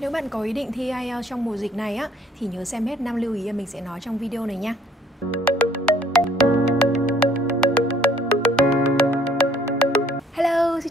Nếu bạn có ý định thi IELTS trong mùa dịch này á, thì nhớ xem hết năm lưu ý mình sẽ nói trong video này nha.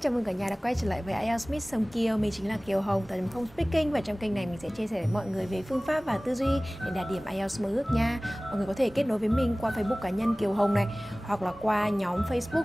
Chào mừng cả nhà đã quay trở lại với IELTS Smith Sông Kiều Mình chính là Kiều Hồng, tại Trầm Thông Speaking Và trong kênh này mình sẽ chia sẻ với mọi người về phương pháp và tư duy để đạt điểm IELTS mơ ước nha Mọi người có thể kết nối với mình qua Facebook cá nhân Kiều Hồng này Hoặc là qua nhóm Facebook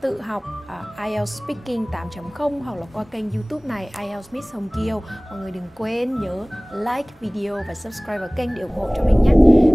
tự học à, uh, IELTS Speaking 8.0 hoặc là qua kênh YouTube này IELTS Smith Hồng Kiều. Mọi người đừng quên nhớ like video và subscribe vào kênh để ủng hộ cho mình nhé.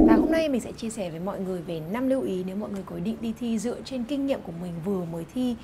Và hôm nay mình sẽ chia sẻ với mọi người về năm lưu ý nếu mọi người có ý định đi thi dựa trên kinh nghiệm của mình vừa mới thi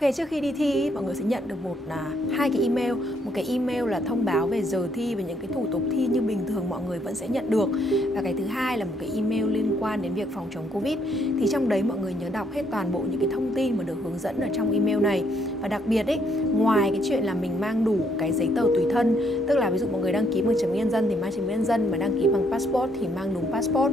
Ok, trước khi đi thi mọi người sẽ nhận được một là hai cái email, một cái email là thông báo về giờ thi và những cái thủ tục thi như bình thường mọi người vẫn sẽ nhận được. Và cái thứ hai là một cái email liên quan đến việc phòng chống Covid. Thì trong đấy mọi người nhớ đọc hết toàn bộ những cái thông tin mà được hướng dẫn ở trong email này. Và đặc biệt ấy, ngoài cái chuyện là mình mang đủ cái giấy tờ tùy thân, tức là ví dụ mọi người đăng ký bằng chứng minh nhân dân thì mang chứng minh nhân dân mà đăng ký bằng passport thì mang đúng passport.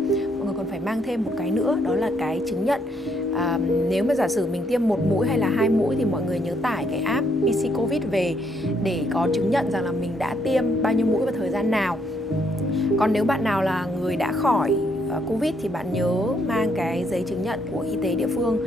Mọi người còn phải mang thêm một cái nữa đó là cái chứng nhận à, nếu mà giả sử mình tiêm một mũi hay là hai mũi thì mọi người nhớ tải cái app PC Covid về để có chứng nhận rằng là mình đã tiêm bao nhiêu mũi và thời gian nào. Còn nếu bạn nào là người đã khỏi ờ, Covid thì bạn nhớ mang cái giấy chứng nhận của y tế địa phương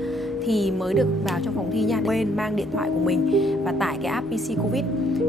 thì mới được vào trong phòng thi nha. Quên mang điện thoại của mình và tải cái app PC Covid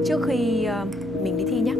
trước khi ờ, mình đi thi nhé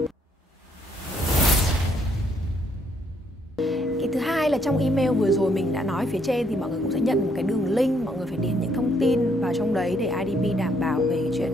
là trong email vừa rồi mình đã nói phía trên thì mọi người cũng sẽ nhận một cái đường link mọi người phải điền những thông tin vào trong đấy để IDP đảm bảo về cái chuyện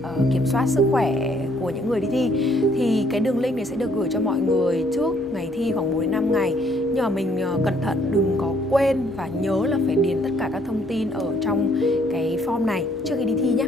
uh, kiểm soát sức khỏe của những người đi thi. Thì cái đường link này sẽ được gửi cho mọi người trước ngày thi khoảng 4 đến 5 ngày. Nhưng mà mình uh, cẩn thận đừng có quên và nhớ là phải điền tất cả các thông tin ở trong cái form này trước khi đi thi nhé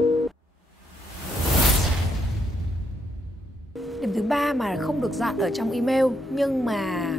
Điểm thứ ba mà không được dặn ở trong email nhưng mà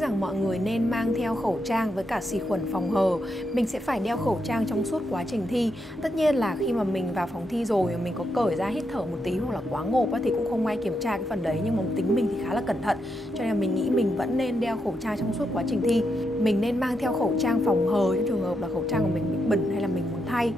rằng mọi người nên mang theo khẩu trang với cả xì khuẩn phòng hờ. Mình sẽ phải đeo khẩu trang trong suốt quá trình thi. Tất nhiên là khi mà mình vào phòng thi rồi mình có cởi ra hít thở một tí hoặc là quá ngộp thì cũng không ai kiểm tra cái phần đấy. Nhưng mà tính mình thì khá là cẩn thận. Cho nên mình nghĩ mình vẫn nên đeo khẩu trang trong suốt quá trình thi. Mình nên mang theo khẩu trang phòng hờ trong trường hợp là khẩu trang của mình bị bẩn hay là mình muốn thay.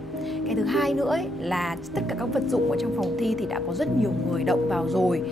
Cái thứ hai nữa ấy, là tất cả các vật dụng ở trong phòng thi thì đã có rất nhiều người động vào rồi.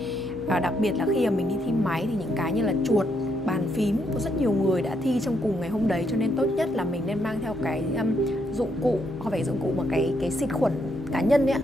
Và đặc biệt là khi mà mình đi thi máy thì những cái như là chuột bàn phím có rất nhiều người đã thi trong cùng ngày hôm đấy cho nên tốt nhất là mình nên mang theo cái um, dụng cụ không phải dụng cụ mà cái cái xịt khuẩn cá nhân ấy ạ.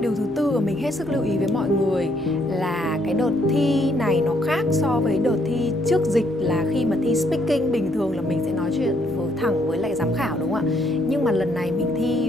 Điều thứ tư mà mình hết sức lưu ý với mọi người là cái đợt thi này nó khác so với đợt thi trước dịch là khi mà thi speaking bình thường là mình sẽ nói chuyện với thẳng với lại giám khảo đúng không ạ? Nhưng mà lần này mình thi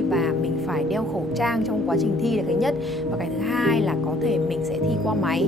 trang trong quá trình thi là cái nhất. Và cái thứ hai là có thể mình sẽ thi qua máy.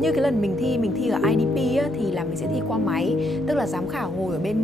Như cái lần mình thi mình thi ở IDP á, thì là mình sẽ thi qua máy. Tức là giám khảo ngồi ở bên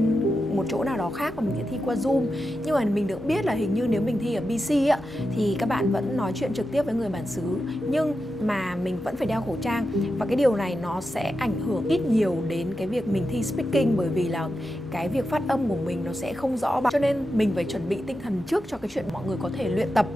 một chỗ nào đó khác và mình sẽ thi qua Zoom. Nhưng mà mình được biết là hình như nếu mình thi ở BC á, thì các bạn vẫn nói chuyện trực tiếp với người bản xứ. Nhưng mà mình vẫn phải đeo khẩu trang. Và cái điều này nó sẽ ảnh hưởng ít nhiều đến cái việc mình thi speaking. Bởi vì là cái việc phát âm của mình nó sẽ không rõ cho nên mình phải chuẩn bị tinh thần trước cho cái chuyện mọi người có thể luyện tập.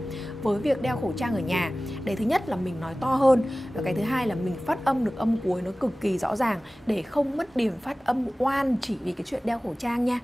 Với với việc đeo khẩu trang ở nhà. Để thứ nhất là mình nói to hơn, và cái thứ hai là mình phát âm được âm cuối nó cực kỳ rõ ràng để không mất điểm phát âm oan chỉ vì cái chuyện đeo khẩu trang nha.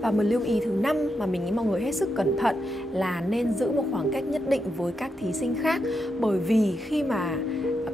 Và một lưu ý thứ năm mà mình nghĩ mọi người hết sức cẩn thận là nên giữ một khoảng cách nhất định với các thí sinh khác. Bởi vì khi mà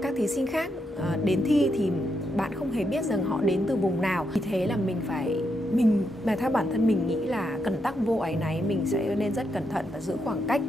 các thí sinh khác ờ, đến thi thì bạn không hề biết rằng họ đến từ vùng nào. Vì thế là mình phải mình mà theo bản thân mình nghĩ là cẩn tắc vô ấy náy mình sẽ nên rất cẩn thận và giữ khoảng cách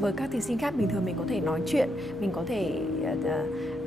với các thí sinh khác. Bình thường mình có thể nói chuyện mình có thể uh,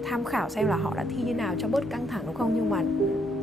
tham khảo xem là họ đã thi như nào cho bớt căng thẳng đúng không? Nhưng mà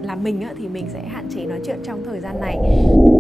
là mình á, thì mình sẽ hạn chế nói chuyện trong thời gian này.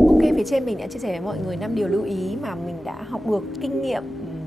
Ok phía trên mình đã chia sẻ với mọi người năm điều lưu ý mà mình đã học được kinh nghiệm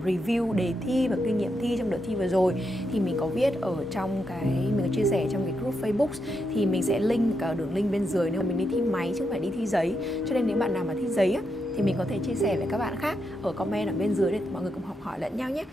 review đề thi và kinh nghiệm thi trong đợt thi vừa rồi. Thì mình có viết ở trong cái mình có chia sẻ trong cái group Facebook. Thì mình sẽ link cả đường link bên dưới nếu mà mình đi thi máy chứ không phải đi thi giấy. Cho nên nếu bạn nào mà thi giấy á, thì mình có thể chia sẻ với các bạn khác ở comment ở bên dưới để mọi người cùng học hỏi lẫn nhau nhé.